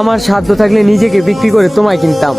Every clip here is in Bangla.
আমার সাধ্য থাকলে নিজেকে বিক্রি করে তোমায় কিনতাম।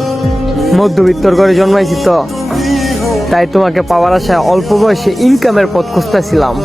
মধ্যবিত্তর ঘরে জন্মাইছি তো। তাই তোমাকে পাওয়ার আশায় অল্প বয়সে ইনকামের পথ খুঁজতেছিলাম।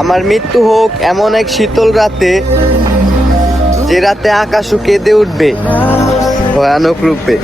আমার মৃত্যু হোক এমন এক শীতল রাতে, যে রাতে আকাশও কেঁদে উঠবে, ভয়ানক রূপে।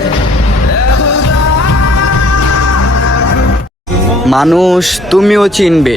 মানুষ, তুমিও চিনবে।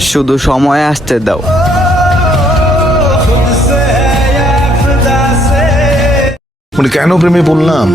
শুধু সময় আসতে দাও। মানে কেন প্রেমে পড়লাম?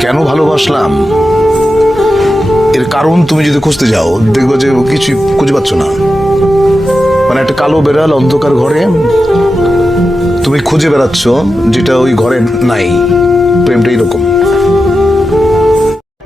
কেন ভালোবাসলাম? এর কারণ তুমি যদি খুঁজতে যাও দেখবে যে কিছুই খুঁজে পাচ্ছ না। মানে একটা কালো বেড়াল অন্ধকার ঘরে তুমি খুঁজে বেড়াচ্ছ যেটা ওই ঘরে নাই। প্রেমটা এরকম।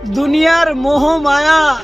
দুনিয়ার মোহ মায়া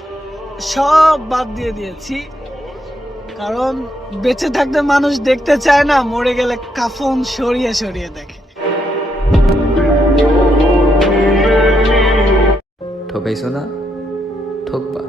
সব বাদ দিয়ে দিয়েছি। কারণ বেঁচে থাকতে মানুষ দেখতে চায় না মরে গেলে কাফন সরিয়ে সরিয়ে দেখে। ঠকাইছো না? ঠকবা।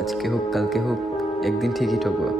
আজকে হোক কালকে হোক একদিন ঠিকই ঠকবা।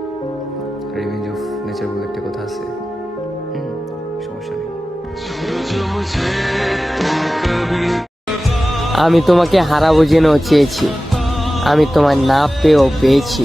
রিভেঞ্জ অফ নেচার বলে একটা কথা আছে। সমস্যা নেই। আমি তোমাকে হারাবো জেনেও চেয়েছি। আমি তোমায় না পেয়েও পেয়েছি।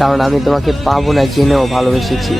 কারণ আমি তোমাকে পাবো না জেনেও ভালোবেসেছি।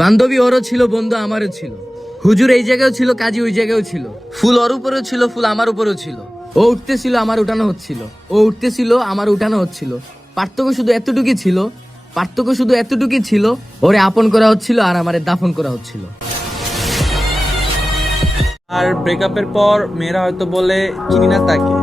বান্ধবী ওরও ছিল বন্ধু আমারও ছিল। হুজুর এই জায়গায়ও ছিল কাজী ওই জায়গায়ও ছিল। ফুল ওর উপরেও ছিল ফুল আমার উপরেও ছিল। ও উঠতেছিল আমার উঠানো হচ্ছিল। ও উঠতেছিল আমার উঠানো হচ্ছিল। পার্থক্য শুধু এতটুকুই ছিল পার্থক্য শুধু এতটুকুই ছিল ওরে আপন করা হচ্ছিল আর আমারে দাফন করা হচ্ছিল। আর ব্রেকআপের পর মেয়েরা হয়তো বলে চিনি না তাকে।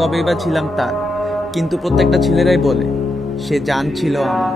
কবে বা ছিলাম তার। কিন্তু প্রত্যেকটা ছেলেরাই বলে সে জান ছিল আমার।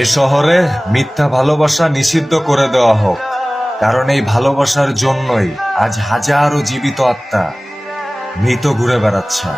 এ শহরে মিথ্যা ভালোবাসা নিষিদ্ধ করে দেওয়া হোক কারণ এই ভালোবাসার জন্যই আজ হাজারো জীবিত আত্মা মৃত ঘুরে বেড়াচ্ছে।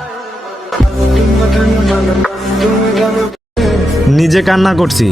নিজে কান্না করছি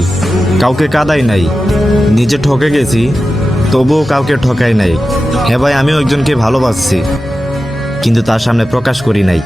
কাউকে কাদাই নাই নিজে ঠকে গেছি তবুও কাউকে ঠকাই নাই। হ্যাঁ ভাই আমিও একজনকে ভালোবাসছি কিন্তু তার সামনে প্রকাশ করি নাই।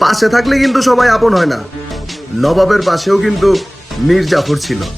পাশে থাকলে কিন্তু সবাই আপন হয় না। নবাবের পাশেও কিন্তু মীর জাফর ছিল।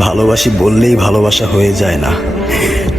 ভালোবাসি বললেই ভালোবাসা হয়ে যায় না।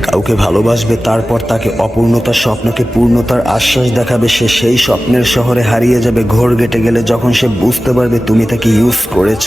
কাউকে ভালোবাসবে, তারপর তাকে অপূর্ণতার স্বপ্নকে পূর্ণতার আশ্বাস দেখাবে, সে সেই স্বপ্নের শহরে হারিয়ে যাবে, ঘোর গেটে গেলে যখন সে বুঝতে পারবে তুমি তাকে ইউজ করেছ,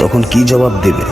তখন কি জবাব দেবে?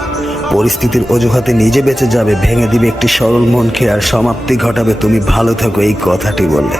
পরিস্থিতির অজুহাতে নিজে বেঁচে যাবে, ভেঙে দিবে একটি সরল মনকে, আর সমাপ্তি ঘটাবে, তুমি ভালো থাকো, এই কথাটি বলে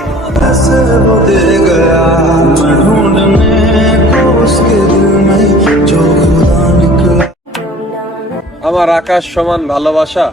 আমার আকাশ সমান ভালোবাসা।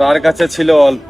তার কাছে ছিল অল্প।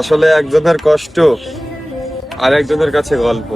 আসলে একজনের কষ্ট আর একজনের কাছে গল্প।